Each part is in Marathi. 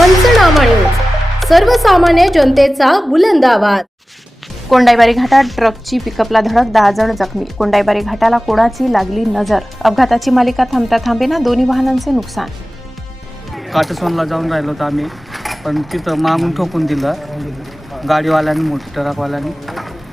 पंचनामा न्यूज सर्वसामान्य जनतेचा बुलंद आवाज. कोंडाईबारी घाटात ट्रकची पिकअपला धडक दहा जण जखमी. कोंडाईबारी घाटाला कोणाची लागली नजर? अपघाताची मालिका थांबता थांबेना दोन्ही वाहनांचे नुकसान. काटसवनला जाऊन राहिलो होतो आम्ही पण तिथं मागून ठोकून दिलं. गाडीवाल्याने मोठी ट्रकवाल्याने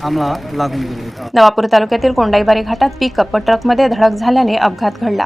आम्हाला लागून दिलं नवापूर तालुक्यातील कोंडाईबारी घाटात पिकअप व ट्रकमध्ये धडक झाल्याने अपघात घडला.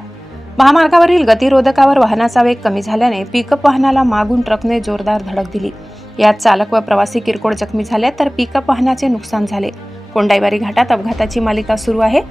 महामार्गावरील गतिरोधकावर वाहनाचा वेग कमी झाल्याने पिकअप वाहनाला मागून ट्रकने जोरदार धडक दिली. यात चालक व प्रवासी किरकोळ जखमी झाले तर पिकअप वाहनाचे नुकसान झाले. कोंडाईबारी घाटात अपघाताची मालिका सुरू आहे.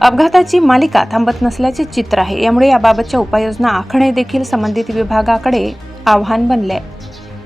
अपघाताची मालिका थांबत नसल्याचे चित्र आहे. यामुळे याबाबतच्या उपाययोजना आखणे देखील संबंधित विभागाकडे आव्हान बनले. आहे.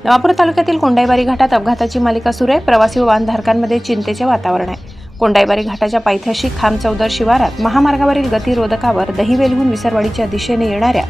नवापूर तालुक्यातील कोंडाईबारी घाटात अपघाताची मालिका सुरू आहे. प्रवासी व वाहनधारकांमध्ये चिंतेचे वातावरण आहे. कोंडाईबारी घाटाच्या पायथ्याशी खांब चौदर शिवारात महामार्गावरील गतिरोधकावर दहिवेलहून विसरवाडीच्या दिशेने येणाऱ्या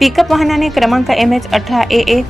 पिकअप वाहनाने क्रमांक एम एच अठरा ए ए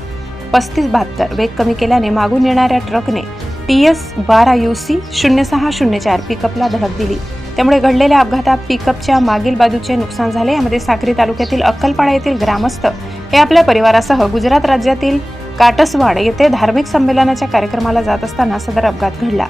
पस्तीस बहात्तर वेग कमी केल्याने मागून येणाऱ्या ट्रकने टी एस बारा यू सी शून्य सहा शून्य चार पिकअपला धडक दिली. त्यामुळे घडलेल्या अपघातात पिकअपच्या मागील बाजूचे नुकसान झाले. यामध्ये साक्री तालुक्यातील अक्कलपाडा येथील ग्रामस्थ हे आपल्या परिवारासह गुजरात राज्यातील काटसवाड येथे धार्मिक संमेलनाच्या कार्यक्रमाला जात असताना सदर अपघात घडला.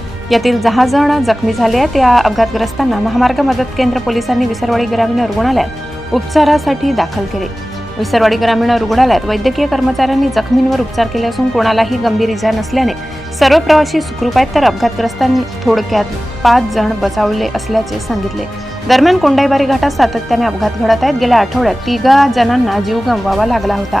यातील दहा जण जखमी झाले आहेत. या अपघातग्रस्तांना महामार्ग मदत केंद्र पोलिसांनी विसरवाडी ग्रामीण रुग्णालयात उपचारासाठी दाखल केले. विसरवाडी ग्रामीण रुग्णालयात वैद्यकीय कर्मचाऱ्यांनी जखमींवर उपचार केले असून कोणालाही गंभीर इजा नसल्याने सर्व प्रवासी सुखरूप आहेत तर अपघातग्रस्तांनी थोडक्यात पाच जण बचावले असल्याचे सांगितले. दरम्यान कोंडाईबारी घाटात सातत्याने अपघात घडत आहेत. गेल्या आठवड्यात तिघा जणांना जीव गमवावा लागला होता.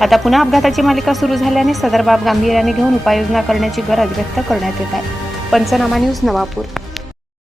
आता पुन्हा अपघाताची मालिका सुरू झाल्याने सदर बाब गांभीर्याने घेऊन उपाययोजना करण्याची गरज व्यक्त करण्यात येत आहे. पंचनामा न्यूज नवापूर.